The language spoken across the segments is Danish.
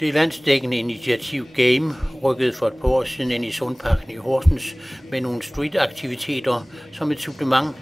Det landsdækkende initiativ Game rykkede for et par år siden ind i Sundparken i Horsens med nogle streetaktiviteter som et supplement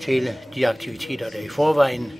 til de aktiviteter, der i forvejen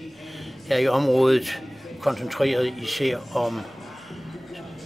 er i området, koncentreret især om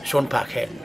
Sundparkhallen.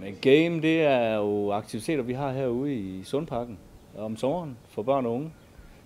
Men game, det er jo aktiviteter, vi har herude i Sundparken om sommeren for børn og unge,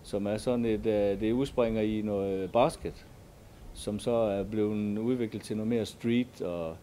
som er sådan et, øh, det udspringer i noget basket, som så er blevet udviklet til noget mere street og,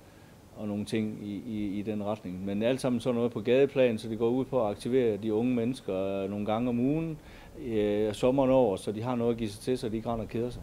og nogle ting i, i, i den retning. Men alt sammen sådan noget på gadeplan, så det går ud på at aktivere de unge mennesker nogle gange om ugen, øh, sommeren over, så de har noget at give sig til, så de ikke render og keder sig.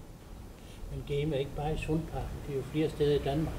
Men game er ikke bare i Sundparken, det er jo flere steder i Danmark.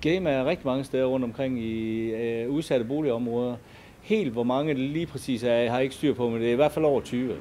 Game er rigtig mange steder rundt omkring i øh, udsatte boligområder. Helt hvor mange det lige præcis er, jeg har ikke styr på, men det er i hvert fald over 20.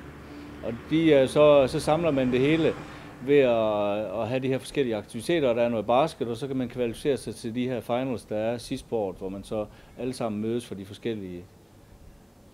Og de, øh, så, så samler man det hele ved at, at have de her forskellige aktiviteter, og der er noget basket, og så kan man kvalificere sig til de her finals, der er sidst på året, hvor man så alle sammen mødes for de forskellige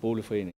boligforeninger.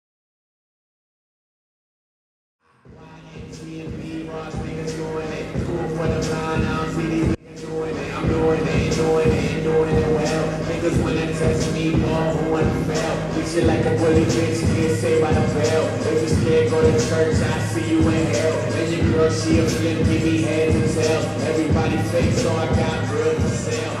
Niggas wanna test me, more who wanna fail. We shit like a bully bitch, saved by the bell. If you scared, go to church, I see you in hell. And your girl, she a flip, give me head and tail. Everybody fake, so I got real to sell.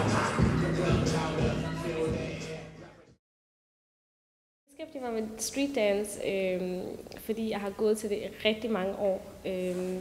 beskæftiger mig med street dance, øh, fordi jeg har gået til det i rigtig mange år. Øh,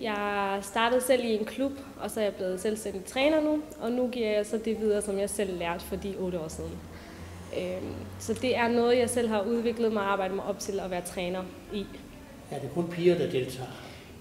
jeg startede selv i en klub, og så er jeg blevet selvstændig træner nu, og nu giver jeg så det videre, som jeg selv lærte for de otte år siden. Øhm, så det er noget, jeg selv har udviklet mig og arbejdet mig op til at være træner i. Er det kun piger, der deltager?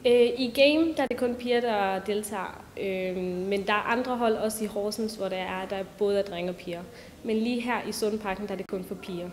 Øh, I game der er det kun piger, der deltager, øhm, men der er andre hold også i Horsens, hvor der er, der er både er drenge og piger. Men lige her i Sundparken, der er det kun for piger.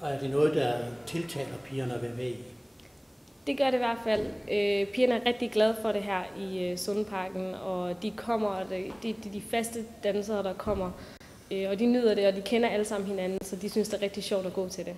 Og er det noget, der tiltaler pigerne at være med i? Det gør det i hvert fald. Øh, pigerne er rigtig glade for det her i øh, Sundparken, og de kommer, og det, de, de, de faste dansere, der kommer, øh, og de nyder det, og de kender alle sammen hinanden, så de synes, det er rigtig sjovt at gå til det.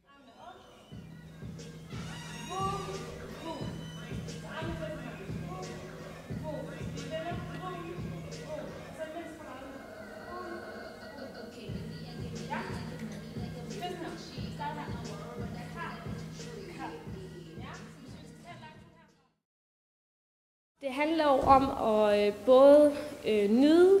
Det handler jo om at øh, både øh, nyde,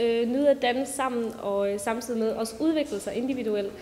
øh, nyde at danse sammen, og øh, samtidig med også udvikle sig individuelt,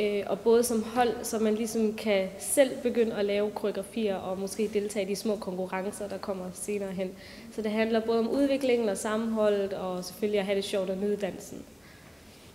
øh, og både som hold, så man ligesom kan selv begynde at lave koreografier, og måske deltage i de små konkurrencer, der kommer senere hen. Så det handler både om udviklingen og sammenholdet, og selvfølgelig at have det sjovt at nyde dansen.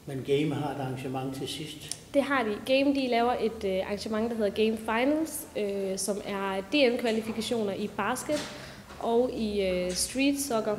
Men Game har et arrangement til sidst. Det har de. Game de laver et øh, arrangement, der hedder Game Finals, øh, som er DM-kvalifikationer i basket, og i øh, street soccer.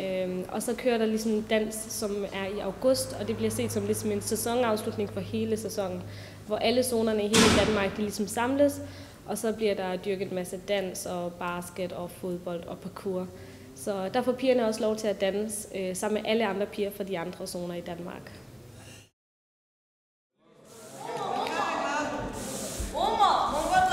Øhm, og så kører der ligesom en dans, som er i august, og det bliver set som ligesom en sæsonafslutning for hele sæsonen, hvor alle zonerne i hele Danmark de ligesom samles, og så bliver der dyrket en masse dans og basket og fodbold og parkour. Så der får pigerne også lov til at danse øh, sammen med alle andre piger fra de andre zoner i Danmark.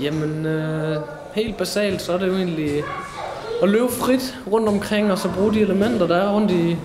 Jamen, øh, helt basalt, så er det jo egentlig at løbe frit rundt omkring, og så bruge de elementer, der er rundt i,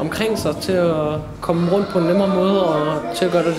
omkring sig, til at komme rundt på en nemmere måde, og til at gøre det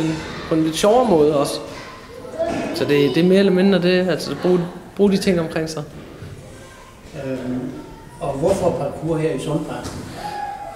på en lidt sjovere måde også. Så det, det er mere eller mindre det, altså at bruge, bruge de ting omkring sig. Øhm, og hvorfor parkour her i Sundparken?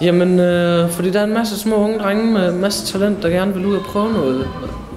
Jamen, øh, fordi der er en masse små unge drenge med masse talent, der gerne vil ud og prøve noget,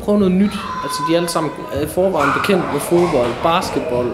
prøve noget nyt. Altså, de er alle sammen i forvejen bekendt med fodbold, basketball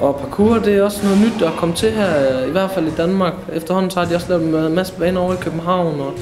og parkour. Det er også noget nyt, er kommet til her, i hvert fald i Danmark. Efterhånden så har de også lavet en masse baner over i København, og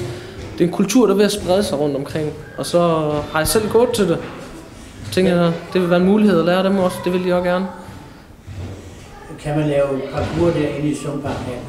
det er en kultur, der er ved at sprede sig rundt omkring. Og så har jeg selv gået til det. Jeg tænker, det vil være en mulighed at lære dem også. Det vil de også gerne. Kan man lave parkour derinde i Sundparken her?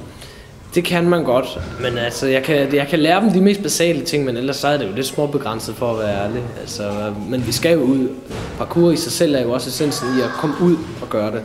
Det kan man godt, men altså, jeg kan, jeg kan lære dem de mest basale ting, men ellers så er det jo lidt små begrænset for at være ærlig. Altså, men vi skal jo ud. Parkour i sig selv er jo også essensen i at komme ud og gøre det.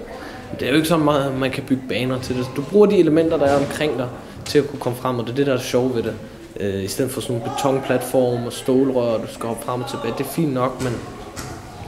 Det er jo ikke så meget, man kan bygge baner til det. Du bruger de elementer, der er omkring dig, til at kunne komme frem, og det er det, der er sjovt ved det. Øh, I stedet for sådan en betonplatform og stålrør, og du skal hoppe frem og tilbage. Det er fint nok, men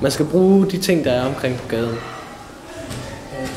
man skal bruge de ting, der er omkring på gaden.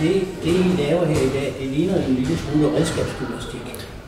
Det, det I laver her i dag, det ligner en lille smule redskabsgymnastik.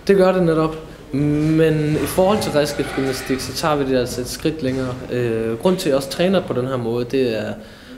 Det gør det netop. Men i forhold til redskabsgymnastik, så tager vi det altså et skridt længere. Øh, grund til, at jeg også træner på den her måde, det er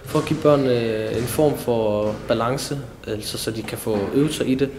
for at give børn øh, en form for balance, altså så de kan få øvelser i det,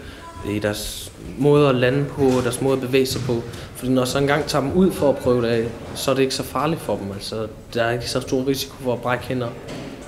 i deres måde at lande på, deres måde at bevæge sig på. Fordi når så engang tager dem ud for at prøve det af, så er det ikke så farligt for dem. Altså, der er ikke så stor risiko for at brække hænder,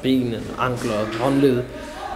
ben, ankler, håndled.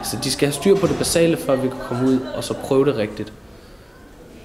Så de skal have styr på det basale, før vi kan komme ud og så prøve det rigtigt.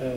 Øh,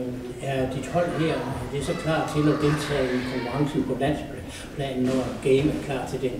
er dit hold her det er så klar til at deltage i konkurrencen på landsplan, når game er klar til det?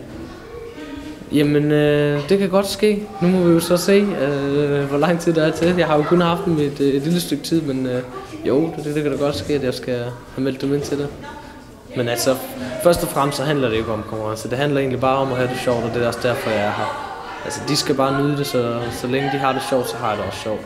Jamen, øh, det kan godt ske. Nu må vi jo så se, øh, hvor lang tid der er til. Jeg har jo kun haft dem et, et lille stykke tid, men øh, jo, det, det kan da godt ske, at jeg skal have meldt dem ind til det. Men altså, først og fremmest så handler det ikke om konkurrence. Det handler egentlig bare om at have det sjovt, og det er også derfor, jeg er her. Altså, de skal bare nyde det, så, så længe de har det sjovt, så har jeg det også sjovt.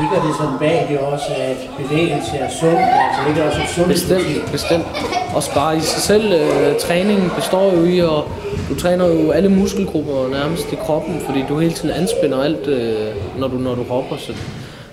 Ligger det sådan bag det også, at bevægelse er sund? Altså ligger også et sundt Bestemt, bestemt. Også bare i sig selv. Øh, træningen består jo i, og du træner jo alle muskelgrupper nærmest i kroppen, fordi du hele tiden anspænder alt, øh, når, du, når du hopper. Så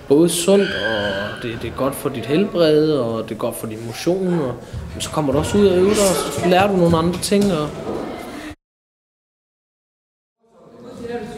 både sundt, og det, det er godt for dit helbred, og det er godt for din motion, og så kommer du også ud og øver dig, og så lærer du nogle andre ting, og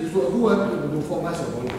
Hvis du er god du får masser af bold.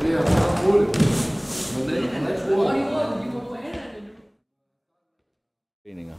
Det er meget roligt. Men det er ikke roligt. foreninger.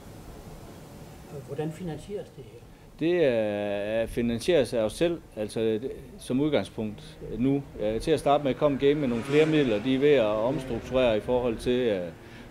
Hvordan finansieres det her? Det er finansieres af os selv, altså det- som udgangspunkt nu. Øh, Til at starte med kom Game med nogle flere midler, de er ved at omstrukturere i forhold til, øh,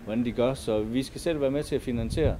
hvordan de gør, så vi skal selv være med til at finansiere.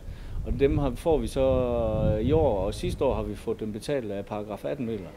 Og dem har, får vi så øh, i år, og sidste år har vi fået dem betalt af paragraf 18 midler.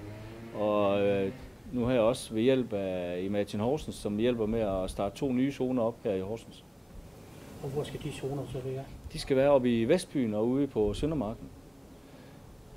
Og øh, nu her også ved hjælp af Imagine Horsens, som hjælper med at starte to nye zoner op her i Horsens. Og hvor skal de zoner så være? De skal være oppe i Vestbyen og ude på Søndermarken,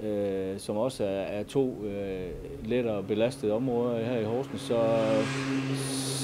øh, som også er, er to øh, lettere belastede områder her i Horsens. Så,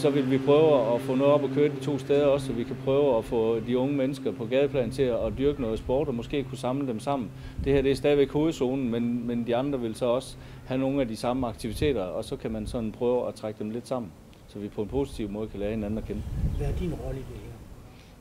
så vil vi prøve at få noget op at køre de to steder også, så vi kan prøve at få de unge mennesker på gadeplan til at dyrke noget sport og måske kunne samle dem sammen. Det her det er stadigvæk hovedzonen, men, men de andre vil så også have nogle af de samme aktiviteter, og så kan man sådan prøve at trække dem lidt sammen, så vi på en positiv måde kan lære hinanden at kende. Hvad er din rolle i det?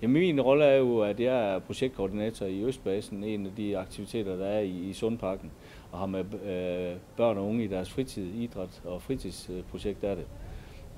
Jamen, min rolle er jo, at jeg er projektkoordinator i Østbasen, en af de aktiviteter, der er i, i Sundparken, og har med øh, børn og unge i deres fritid, idræt og fritidsprojekt er det.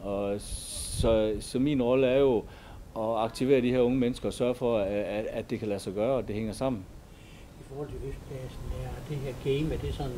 Og så, så min rolle er jo at aktivere de her unge mennesker og sørge for, at, at, det kan lade sig gøre, og det hænger sammen. I forhold til Østbasen, er det her game, er det sådan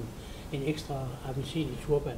en ekstra appelsin i turban?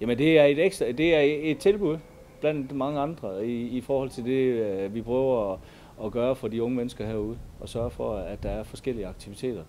Jamen, det er et, ekstra, det er et tilbud blandt mange andre i, i forhold til det, vi prøver at, at gøre for de unge mennesker herude, og sørge for, at der er forskellige aktiviteter.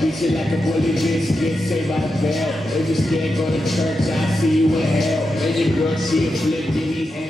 Beat like a bully bitch, get saved by the bell. If you scared, go to church, I see you in hell. And your girl, she a flick,